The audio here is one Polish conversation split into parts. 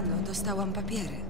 rano dostałam papiery.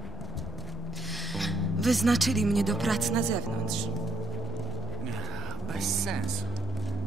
Wyznaczyli mnie do prac na zewnątrz. Bez sensu.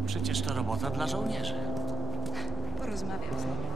Przecież to robota dla żołnierzy. Porozmawiam z nimi.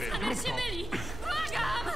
Przytrzymajcie. Nas się myli! Błagam!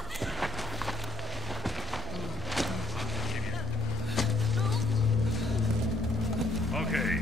Okej.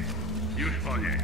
Już po niej.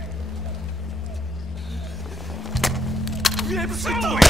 Nie przytuj!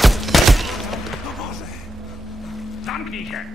Zamknij się!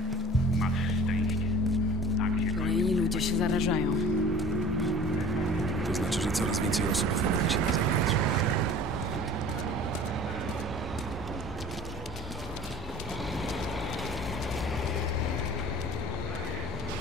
Masz szczęście. Tak się kończy. Kolejni ludzie się zarażają. To znaczy, że coraz więcej osób wymyka się na zewnątrz.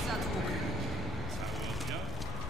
Zatłuk.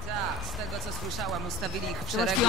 Tak, z tego co ustawili ich w szeregu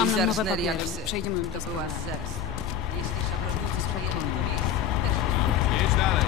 i jak psy. Przejdziemy do była. Zemst. Jeśli szablonnicy przejęli to miejsce, też Jedź dalej.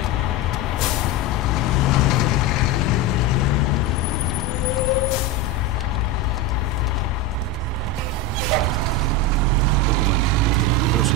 Proszę.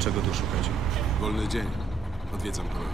Czego tu szukać? Wolny dzień. Odwiedzam kolegę.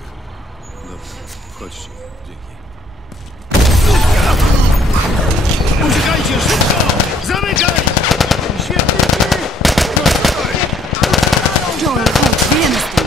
Dobrze. Wchodźcie. Dzięki. Uciekajcie! Szybko! Zamykaj! Świetniki! Joel, chodź, wiemy z tym.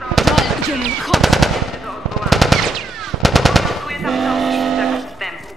Joel, idziemy, chodź. do odwołania. Obowiązuje tam całkowity zakaz wstępu.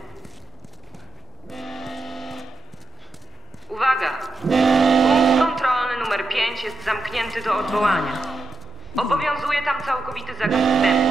Uwaga! Punkt kontrolny numer 5 jest zamknięty do odwołania. Obowiązuje tam całkowity zakaz wstępu.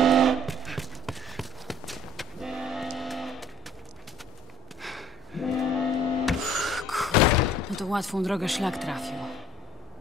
No to łatwą drogę szlak trafił.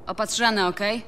Opatrzane, okej?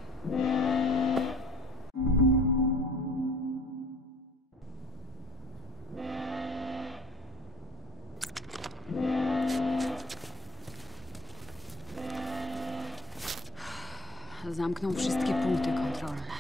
Zamknął wszystkie punkty kontrolne.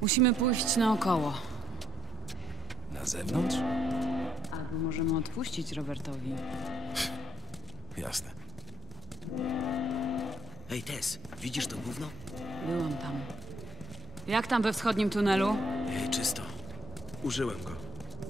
Musimy pójść naokoło. Na zewnątrz? Albo możemy odpuścić Robertowi. Jasne. Ej, Tess, widzisz to gówno? Byłam tam. Jak tam we wschodnim tunelu? Ej, czysto. Użyłem go.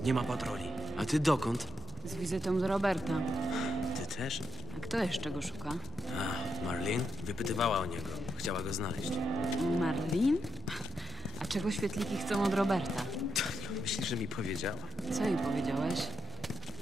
Nie ma patroli. A ty dokąd? Z wizytą do Roberta. Ty też? A kto jeszcze go szuka? A, Marlene wypytywała o niego. Chciała go znaleźć. Marlin? A czego świetliki chcą od Roberta? Myślisz, że mi powiedziała? Co jej powiedziałeś?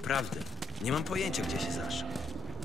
Prawdę. Nie mam pojęcia, gdzie się zaszył.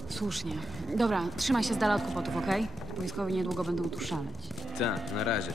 Słusznie. Dobra, trzymaj się z dala od kłopotów, okej? Wojskowi niedługo będą tu szaleć. Tak, na razie.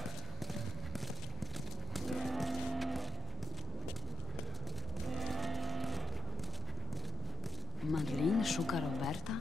Marlin szuka Roberta?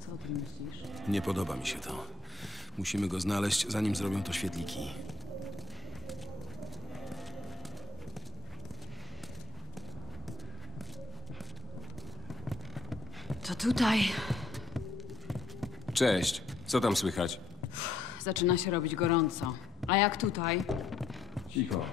Co o tym myślisz? Nie podoba mi się to. Musimy go znaleźć, zanim zrobią to świetliki. Tutaj Cześć. Co tam słychać? zaczyna się robić gorąco. A jak tutaj? Cicho.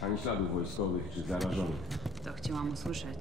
Ani śladów wojskowych czy zarażonych. To chciałam usłyszeć.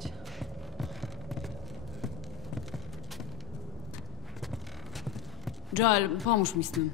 Joel, pomóż mi z tym.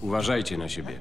Uważajcie na siebie.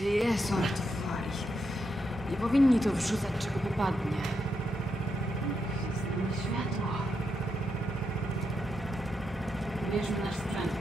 Jezu, ale to wali. Nie powinni tu wrzucać czego wypadnie. Znamy światło. Bierzmy nasz sprzęt.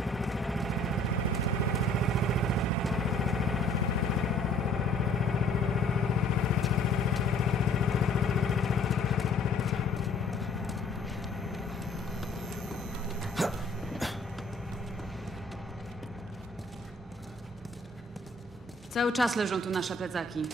Cały czas leżą tu nasze plecaki.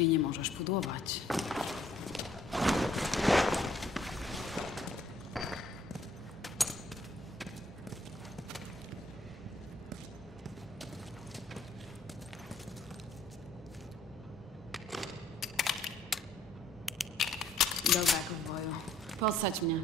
Czyli nie możesz pudłować. Dobra, kowboju. Podsadź mnie.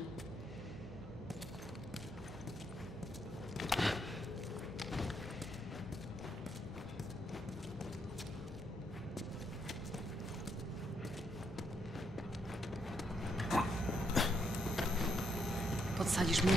Podsadzisz mnie?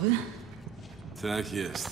Gotowy? Tak jest.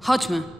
Chodźmy.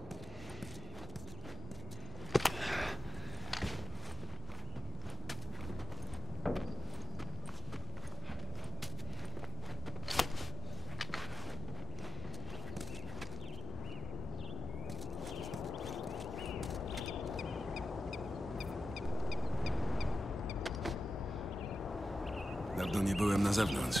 Nie byłem na zewnątrz.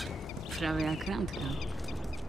Prawie jak randka.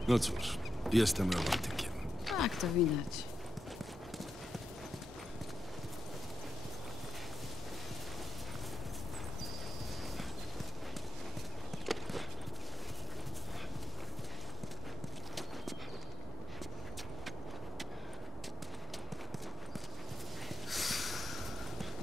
No cóż, jestem romantykiem. Tak, to widać.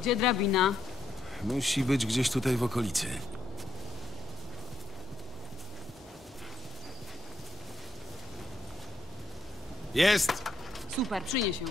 Gdzie drabina? Musi być gdzieś tutaj w okolicy. Jest! Super, przynieś ją.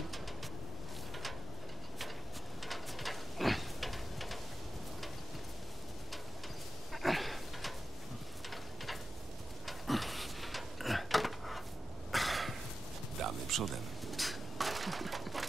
Damy przodem.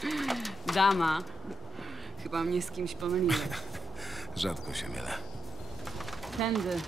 Dama. Chyba mnie z kimś pomyliłeś. Rzadko się mylę. Tędy.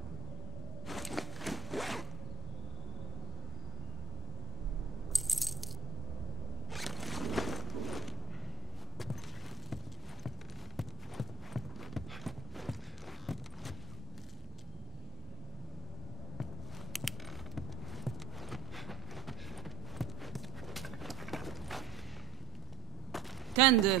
Tędy.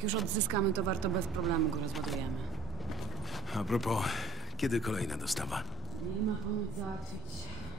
Jak już odzyskamy to bez problemu go rozładujemy. A propos, kiedy kolejna dostawa? Nie ma pomóc załatwić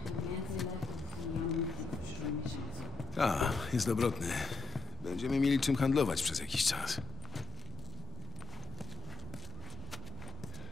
więcej leków w przyszłym miesiącu. A, jest dobrotny. Będziemy mieli czym handlować przez jakiś czas.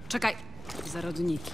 Czekaj! Zarodniki.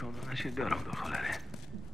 Skąd one się biorą do cholery?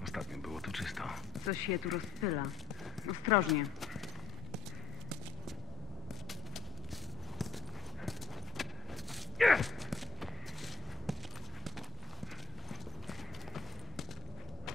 Ostatnio było tu czysto. Coś się tu rozpyla. Ostrożnie.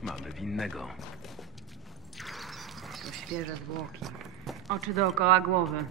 Mamy winnego. To świeże zwłoki. Oczy dookoła głowy.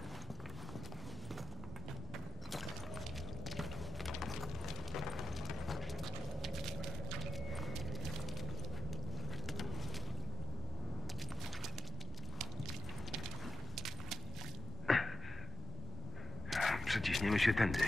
Przeciśniemy się tędy.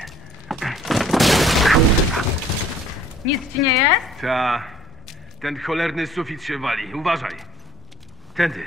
Nic ci nie jest? Ta. Ten cholerny sufit się wali. Uważaj. Tędy.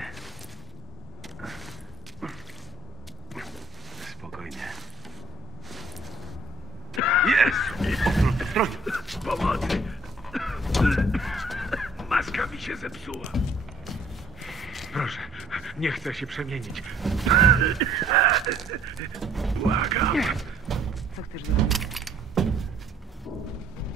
Spokojnie. Jest! Ostrożnie. Pomocy. Maska mi się zepsuła. Proszę, nie chcę się przemienić. Błagam. Co chcesz zrobić?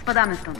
Spadamy stąd.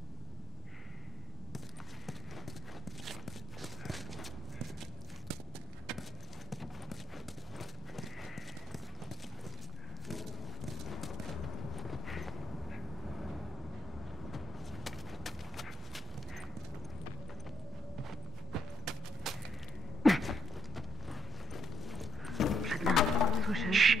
Shh.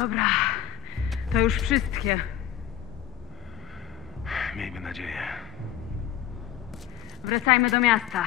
Dobra, to już wszystkie. Miejmy nadzieję. Wracajmy do miasta.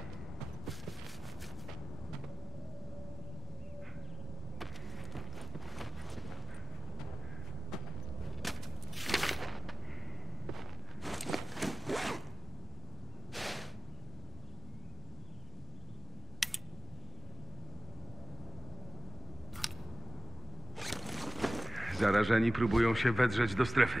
Zarażeni próbują się wedrzeć do strefy.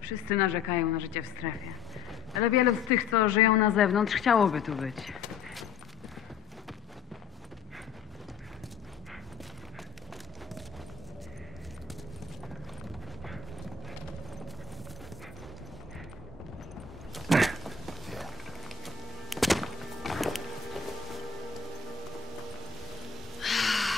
Wszyscy narzekają na życie w strefie. Ale wielu z tych, co żyją na zewnątrz, chciałoby tu być.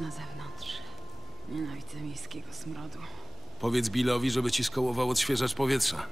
Na zewnątrz. Nienawidzę miejskiego smrodu. Powiedz Billowi, żeby ci skołował odświeżacz powietrza.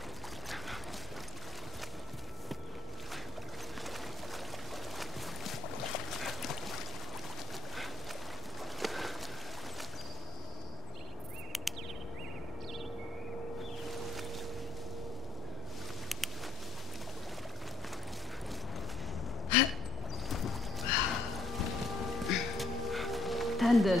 Tędy.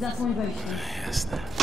Zasłoń wejście. Jasne.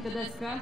Mi tę deskę?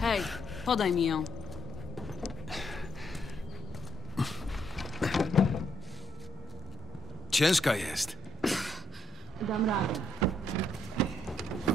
Hej, podaj mi ją. Ciężka jest. Dam radę.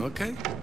Okej. Proszę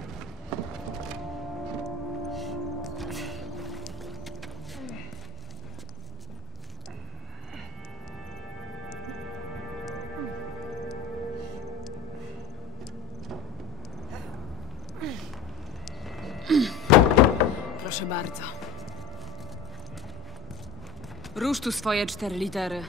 tu swoje cztery litery.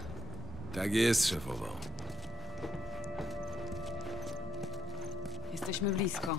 Tak jest, szefowo. Jesteśmy blisko.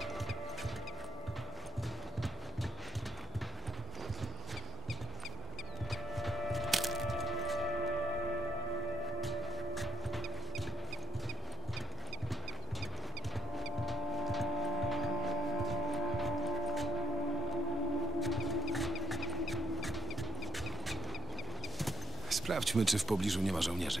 Sprawdźmy, czy w pobliżu nie ma żołnierzy.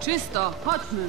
Czysto, chodźmy.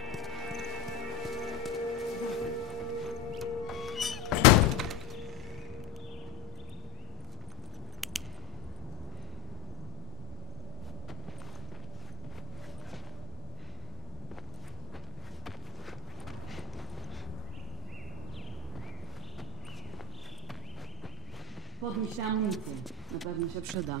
Podnieś amunicję. Na pewno się przyda.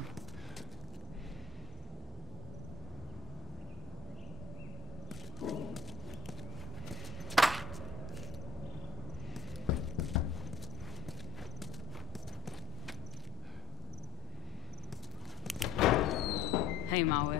Hej, mały.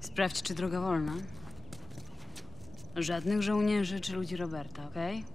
Sprawdź, czy droga wolna. Żadnych żołnierzy czy ludzi Roberta, okej? On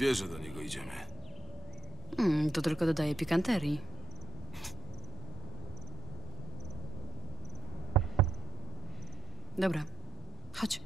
wie, że do niego idziemy. Mm, to tylko dodaje pikanterii. Dobra, chodź.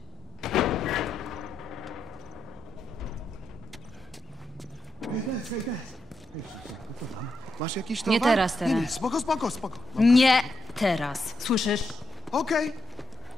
Masz jakiś Nie towar? teraz, Nie, nie, teraz. spoko, spoko, spoko. Nie teraz, słyszysz? Okej.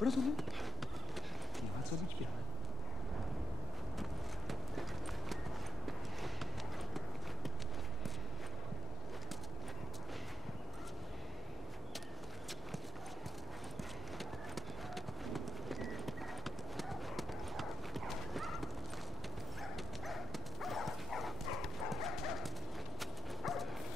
Rozumiem. Nie ma co być białe.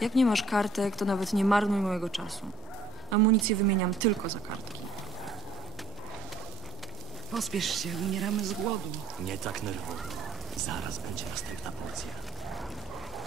Jak nie masz kartek, to nawet nie marnuj mojego czasu. Amunicję wymieniam tylko za kartki. Pospiesz się, umieramy z głodu. Nie tak nerwowo. Zaraz będzie następna porcja.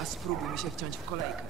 A spróbuj mi się wciąć w kolejkę.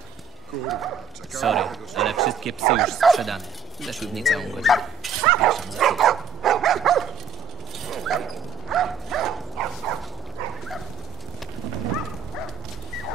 Sorry, ale wszystkie psy już sprzedane. Zeszły w niecałą godzinę. Zapraszam za chwilę.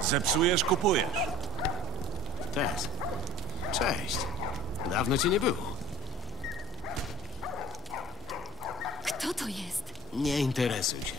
Zepsujesz, kupujesz. Tess. Cześć. Dawno cię nie było. Kto to jest? Nie interesuj się.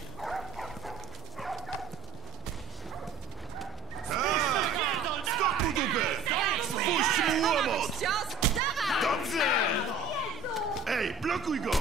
Puść mu łomot! Dobrze! Ej, blokuj go!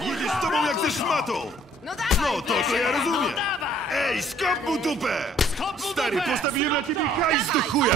Jedzie z tobą jak ze szmatą! No dawaj! No to to ja rozumiem! Ej, skop mu dupę! Postawiłem na ciebie hajs do chuja!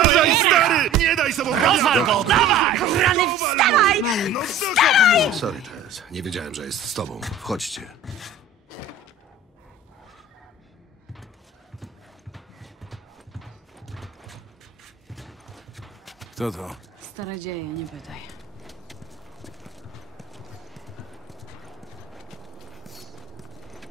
Uważaj, stary! Nie daj sobą Rozwal go, dawaj! Rany, wstawaj! No co kop mu? Sorry, Tess. Nie wiedziałem, że jest z tobą. Wchodźcie. Kto to? Stare dzieje, nie pytaj.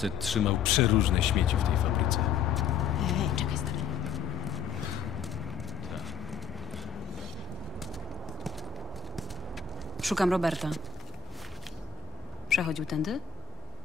Facet trzymał przeróżne śmieci w tej fabryce. Ej, czekaj, stary. Szukam Roberta. Przechodził tędy?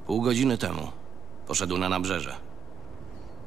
Pół godziny temu. Poszedł na nabrzeże.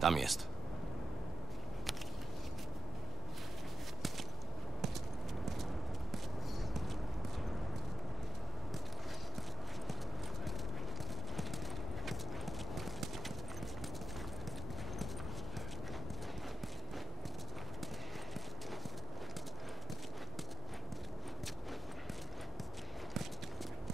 Tam jest.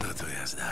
No to jazda.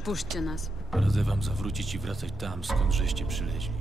Przepuśćcie nas. Radzę wam zawrócić i wracać tam, skąd żeście przyleźli.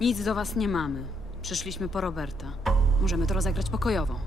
Nic do was nie mamy. Przyszliśmy po Roberta. Możemy to rozegrać pokojowo.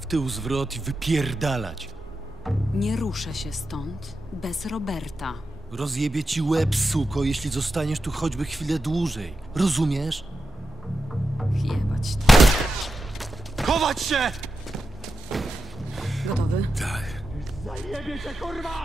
W tył zwrot i wypierdalać. Nie ruszę się stąd bez Roberta. Rozjebie ci łeb, suko, jeśli zostaniesz tu choćby chwilę dłużej. Rozumiesz? Jebać to. Chować się! Gotowy? Tak.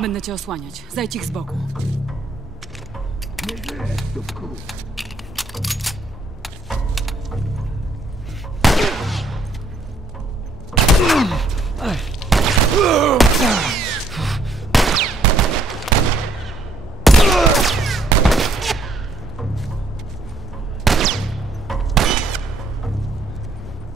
Będę cię osłaniać. Zajdź ich z boku. Kurwa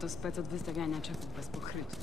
to spec od wystawiania czeków bez pokrycia.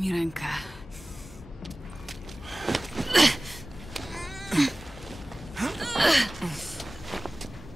Mi rękę.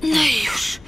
No i już.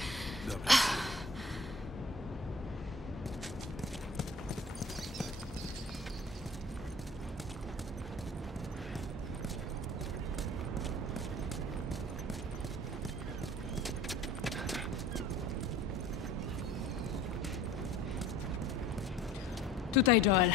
Tutaj Joel.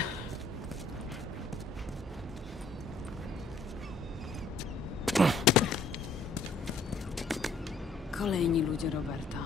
Kolejni ludzie Roberta.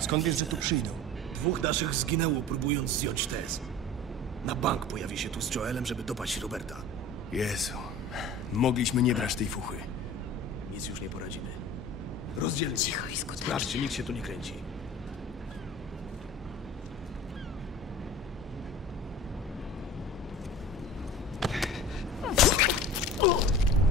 Skąd wiesz, że tu przyjdą? Dwóch naszych zginęło, próbując zdjąć test. Na bank pojawi się tu z Joelem, żeby dopaść Roberta. Jezu, mogliśmy nie brać tej fuchy. Nic już nie poradzimy. Rozdzielmy. Cicho i skutecznie. Sprawdźcie, nikt się tu nie kręci.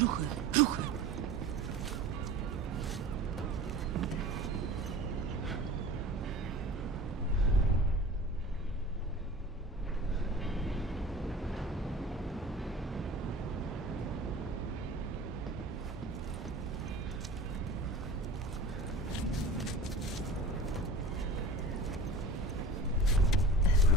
Ruchy, ruchy.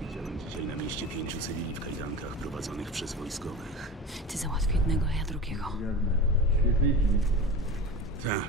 Widziałem dzisiaj na mieście pięciu cywili w kajdankach prowadzonych przez wojskowych. Ty załatw jednego, a ja drugiego. Świetliki. Tak.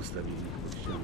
Ustawili ich pod ścianą.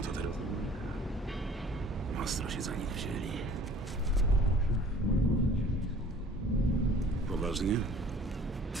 Podobno to teraz... Ostro się za nich wzięli. Poważnie?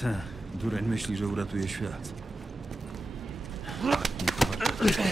Ta, dureń myśli, że uratuje świat. Jeszcze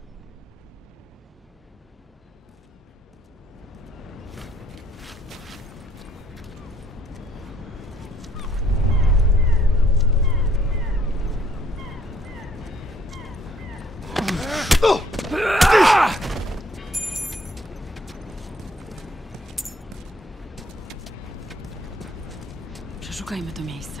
Przeszukajmy to miejsce.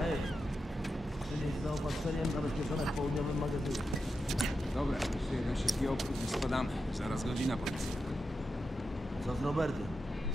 Hej, przynieś z zaopatrzeniem zabezpieczone w południowym magazynie. Dobra, jeszcze jeden szybki obchód i spadamy. Zaraz godzina policyjna. Co z Robertem?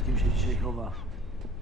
Z kim się dzisiaj chowa?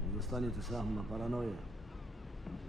Nie zostanie tu sam na paranoję.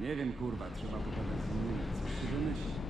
Nie wiem, kurwa, trzeba pogadać z innymi. Coś się wymyśli.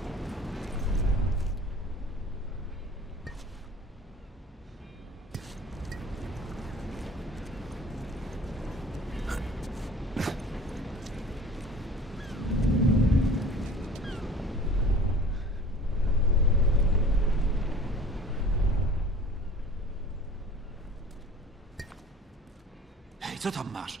Co tam masz?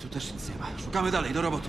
Tu też nic nie ma. Szukamy dalej, do roboty.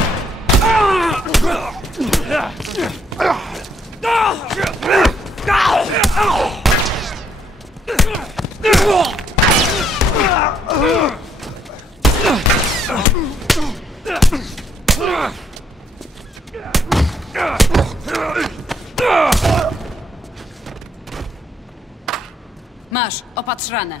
Masz, opatrz ranę.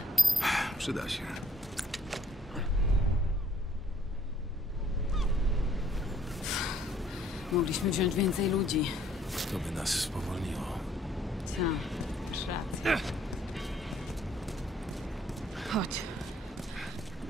Przyda się. Mogliśmy wziąć więcej ludzi. To by nas spowolniło. Co? Masz rację. Chodź.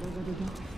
Droga do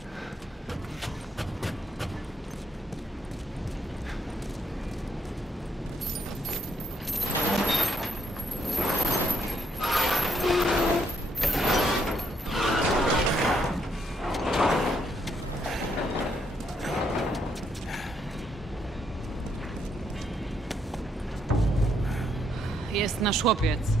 nasz chłopiec.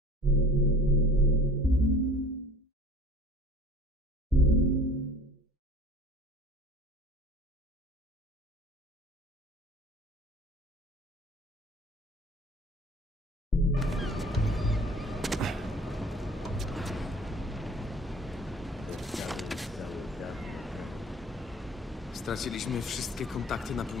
Straciliśmy wszystkie kontakty na północy.